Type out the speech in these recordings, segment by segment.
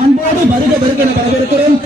அன்போடு வருக வருக வரவேற்கிறோம்.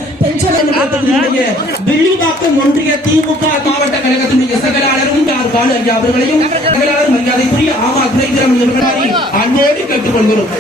வில்லிவாக்கம் ஒன்றிய திமுக மாவட்ட கழகத்தினுடைய செயலாளரும் காலு ஐயா அவர்களையும் செயலாளர் மரியாதைக்குரிய ஆமா துணைத்திரம் அன்போடு கேட்டுக்கொள்கிறோம்.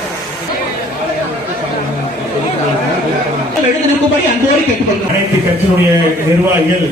அன்போடு கேட்டுக்கொள்கிறோம். அனைத்து கட்சியினுடைய நிர்வாகிகள்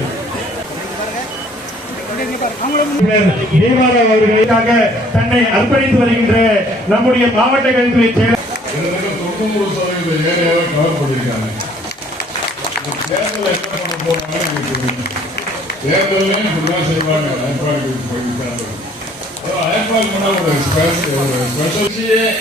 தேவாரம் அவர்களுக்காக தன்னை அர்ப்பணித்து வருகின்ற நம்முடைய மாவட்ட கல்வித்துறை செயலர் தொண்ணூறு சதவீத ஏரியாவை கவர் பண்ணியிருக்காங்க. தேர்தல் என்ன பண்ண போறாங்கன்னு தேர்தலையும் இப்படிதான் செய்வாங்க.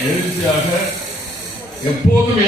எழுச்சியாக எப்போதும்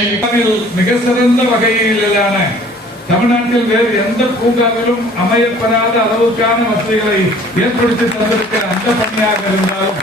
மிக சிறந்த வகையிலான தமிழ்நாட்டில் வேறு எந்த பூங்காவிலும் அமையப்பெறாத அளவுக்கான வசதிகளை ஏற்படுத்தி தந்திருக்கிற அந்த பணியாக இருந்தாலும்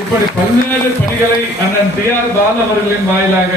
இப்படி பல்வேறு பணிகளை அண்ணன் டி ஆர் பால் அவர்களின் வாயிலாக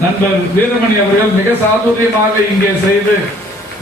நண்பர் வீரமணி அவர்கள் மிக சாதுரியமாக இங்கே செய்து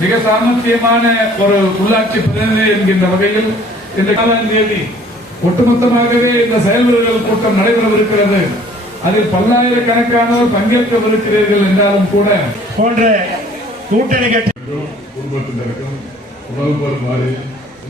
மிக சாமர்த்தியமான ஒரு உள்ளாட்சி பிரதிநிதி என்கின்ற வகையில் இந்த நாலாம் தேதி ஒட்டுமொத்தமாகவே இந்த செயல்முறைகள் கூட்டம் நடைபெறவிருக்கிறது. அதில் பல்லாயிரக்கணக்கானோர் பங்கேற்கவிருக்கிறீர்கள் என்றாலும் கூட போன்ற கூட்டணி கட்சி. குடும்பத்தினருக்கும் உணவு பெறுமாறு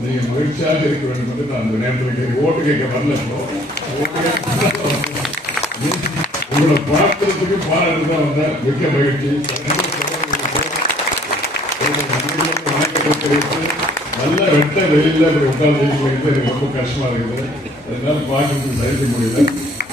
நீங்க மகிழ்ச்சியாக இருக்க வேண்டும் என்று நான் அந்த நேரத்தில் ஓட்டு கேட்க வரல உங்களை பார்க்கறதுக்கு பாராட்டு தான் வந்தேன் மிக்க மகிழ்ச்சி. நல்ல வெட்ட வெயில்ல உட்கார்ந்து எனக்கு ரொம்ப கஷ்டமா இருக்குது. அதனால பார்க்கறதுக்கு சகிக்க முடியல.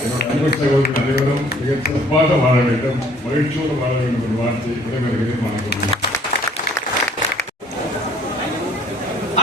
என்னோட அன்பு சகோதரர் அனைவரும் மிக சிறப்பாக வாழ வேண்டும். மகிழ்ச்சியோடு வாழ வேண்டும் என்று வாழ்த்து விடைபெறுகிறேன். வணக்கம்.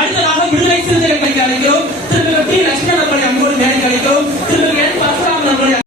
அடுத்ததாக விடுதலை சிறுத்தைகள் பற்றி அழைக்கிறோம்